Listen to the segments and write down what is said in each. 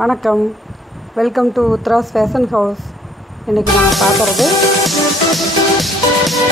வணக்கம். Welcome to Uthra's fashion house இன்றைக்கி நம்ம பார்க்குறது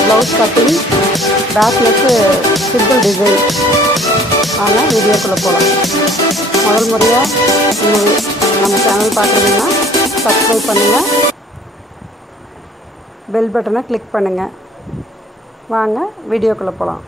ப்ளவுஸ் கட்டிங் பேக் நெக்கு சிம்பிள் டிசைன் வாங்க வீடியோக்குள்ளே போகலாம் முதல் முறையாக நம்ம சேனல் பார்க்குறீங்கன்னா சப்ஸ்கிரைப் பண்ணுங்கள் பெல் பட்டனை கிளிக் பண்ணுங்கள் வாங்க வீடியோக்குள்ளே போகலாம்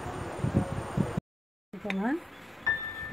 போங்க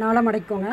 நாளை மடைக்கோங்க.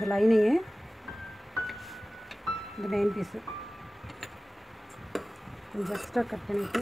இது லைனிங்கு இந்த மெயின் பீஸு கொஞ்சம் எக்ஸ்ட்ரா கட் பண்ணிவிட்டு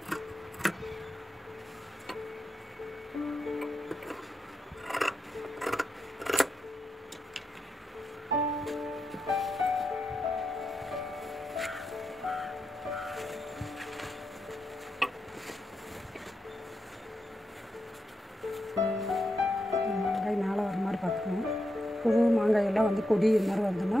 கொடி இது மாதிரி வந்ததுன்னா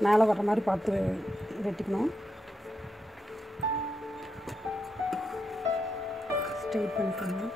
மேலே வர்ற மாதிரி பார்த்து வெட்டிக்கணும். ஸ்ட்ரெயிட் பண்ணிக்கணும்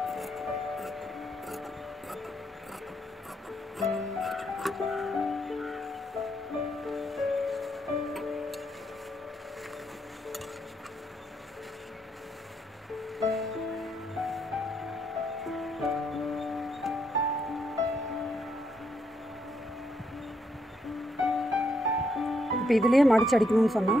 இப்போ இதுலேயே மடிச்சு அடிக்கணும்னு சொன்னால்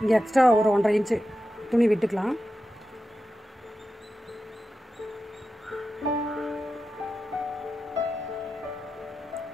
இங்கே எக்ஸ்ட்ரா ஒரு ஒன்றரை இன்ச்சு துணி விட்டுக்கலாம்.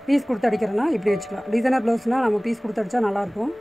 பீஸ் கொடுத்து அடிக்கிறோன்னா இப்படி வச்சுக்கலாம். டிசைனர் ப்ளவுஸ்னால் நம்ம பீஸ் கொடுத்து அடித்தா நல்லாயிருக்கும்.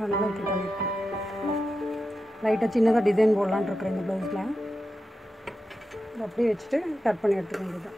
அதனால் இப்படி பண்ணியிருக்கோம் லைட்டாக சின்னதாக டிசைன் போடலான்னு இருக்கிறேன் இந்த ப்ளவுஸில் அப்படியே வச்சுட்டு கட் பண்ணி எடுத்துக்க வேண்டியது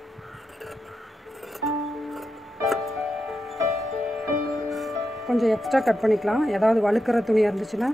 கொஞ்சம் எக்ஸ்ட்ரா கட் பண்ணிக்கலாம். ஏதாவது வழுக்கிற துணி இருந்துச்சுன்னா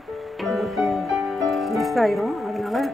உங்களுக்கு மிஸ் ஆயிரும். அதனால்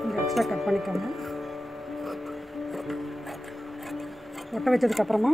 கொஞ்சம் எக்ஸ்ட்ரா கட் பண்ணிக்கோங்க. ஒட்ட வச்சதுக்கப்புறமா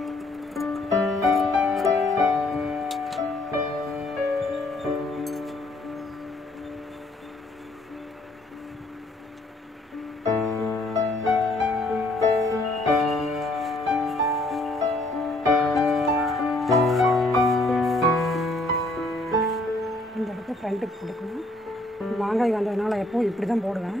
வந்ததுனால இப்படி தான் போடுவேன்.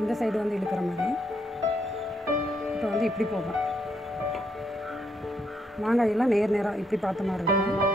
இந்த சைடு வந்து இழுக்கிற மாதிரி. இப்போ வந்து இப்படி போவேன் மாங்காயெல்லாம் நேர் நேராக இப்படி பார்த்த மாதிரி இருக்கும்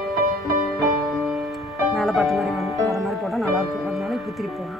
மேலே பார்த்த மாதிரி வந்து வர மாதிரி போட்டால் நல்லாயிருக்கும் அதனால இப்படி திருப்பி போவேன்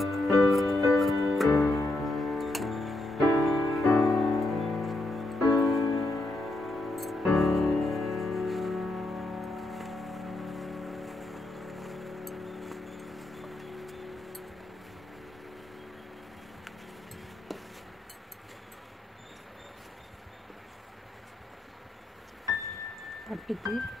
डिग्री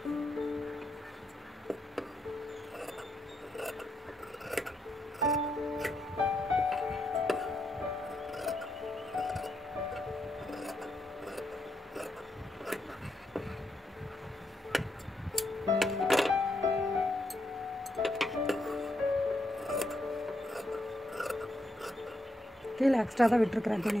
எக்ஸ்ட்ரா தான் விட்டுருக்குறேன் துணி.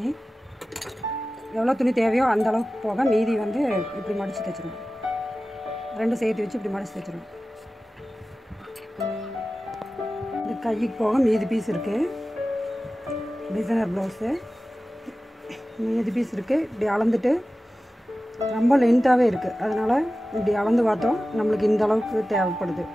எவ்வளோ துணி தேவையோ அந்த அளவுக்கு போக மீதி வந்து இப்படி மடித்து தைச்சிருவோம் ரெண்டு சேர்த்து வச்சு இப்படி மடித்து தைச்சிருவோம் இந்த கைக்கு போக மீதி பீஸ் இருக்குது டிசைனர் ப்ளவுஸு மீதி பீஸ் இருக்குது இப்படி அளந்துட்டு ரொம்ப லென்த்தாகவே இருக்குது அதனால் இப்படி அளந்து பார்த்தோம் நம்மளுக்கு இந்த அளவுக்கு தேவைப்படுது.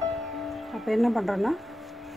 அப்போ என்ன பண்ணுறேன்னா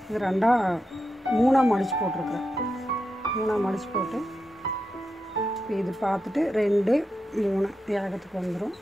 இது ரெண்டாக மூணாக மடித்து போட்டிருக்குறேன். மூணாக மடித்து போட்டு இது பார்த்துட்டு ரெண்டு மூணு தியாகத்துக்கு வந்துடும்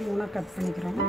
மூணாக கட் பண்ணிக்கிறோம்.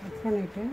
கட் பண்ணிவிட்டு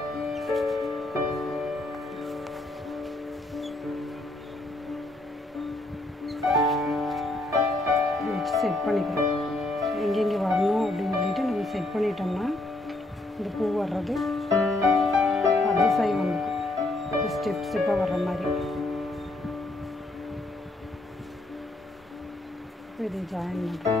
இது ஜாயின்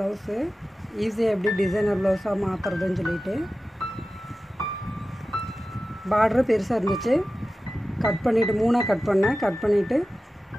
ப்ளவுஸு. ஈஸியாக எப்படி டிசைனர் ப்ளவுஸாக மாற்றுறதுன்னு சொல்லிட்டு. பார்டரு பெருசாக இருந்துச்சு. கட் பண்ணிவிட்டு மூணாக கட் பண்ணேன். கட் பண்ணிவிட்டு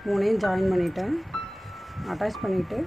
மூணையும் ஜாயின் பண்ணிட்டேன். அட்டாச் பண்ணிவிட்டு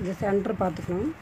இது சென்டர் பார்த்துக்கணும்.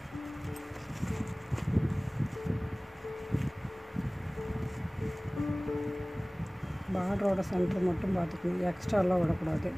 பார்டரோட சென்டர் மட்டும் பார்த்துக்கணும். எக்ஸ்ட்ராலாம் விடக்கூடாது.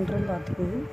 सेंट्रल आते हैं।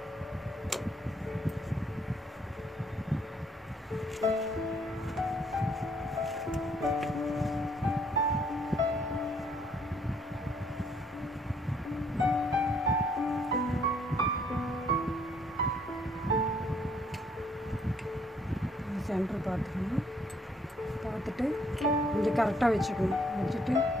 கொஞ்சம் கரெக்டாக வச்சுக்கணும்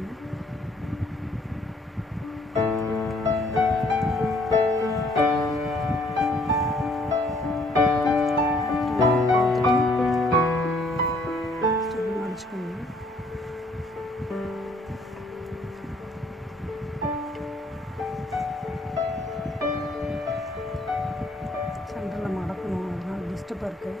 இருக்குது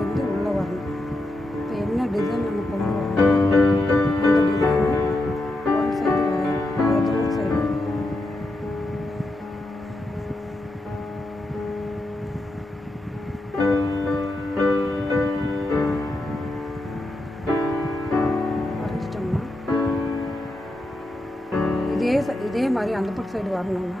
மாதிரி அந்த பக்கம் சைடு வரணும்னா.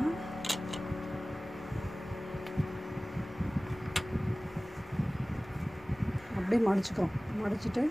அப்படியே மடிச்சுக்கிறோம் மடிச்சுட்டு.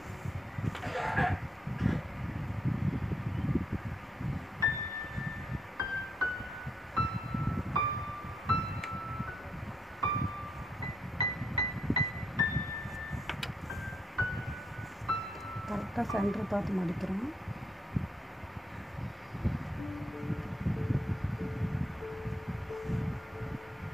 கரெக்டாக சென்டர் பார்த்து மடிக்கிறோம்.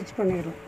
ஸ்டிச் பண்ணிடலாம்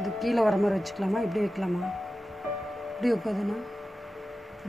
இது கீழே வர மாதிரி வச்சுக்கலாமா? இப்படி வைக்கலாமா? இப்படி உட்காதுண்ணா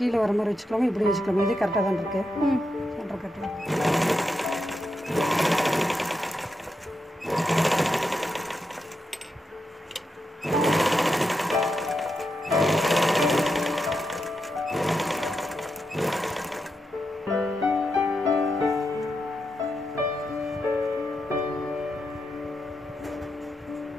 கீழே வர மாதிரி வச்சுக்கலாமா? இப்படி வச்சுக்கலாமா? இதே கரெக்டாக தான் இருக்கு. சென்டர் கரெக்டாக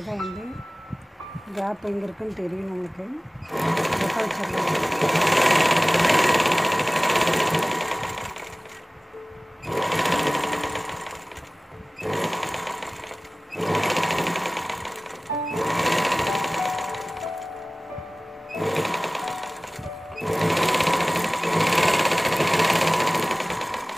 அப்போ தான் வந்து கேப் எங்கே இருக்குன்னு தெரியும் நம்மளுக்கு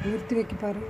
ஒட்ட வச்சிடலாம் நிறுத்தி வைக்க பாரு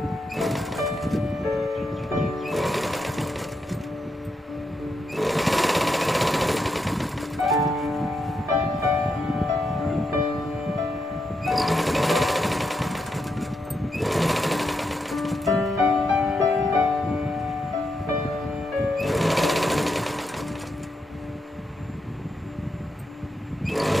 you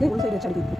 தையல் போட்டுக்கிறது உள் சைடு வச்சு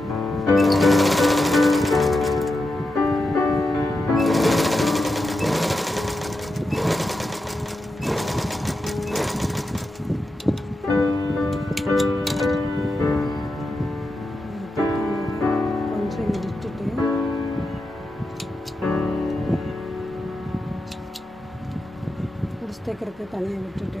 ப்ளவுஸ் தனியாக விட்டுட்டு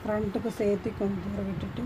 ஃப்ரண்ட்டுக்கு சேர்த்து கொஞ்சம் தூரம் விட்டுட்டு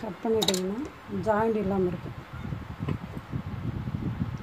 கட் பண்ணிட்டிங்கன்னா ஜாயிண்ட் இல்லாமல் இருக்கும்.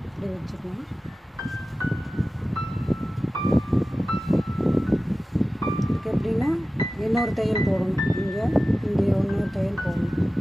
இப்படி வச்சுக்கலாம். இதுக்கு எப்படின்னா இன்னொரு தையல் போடணும். இங்கே இங்கே இன்னொரு தையல் போடணும்.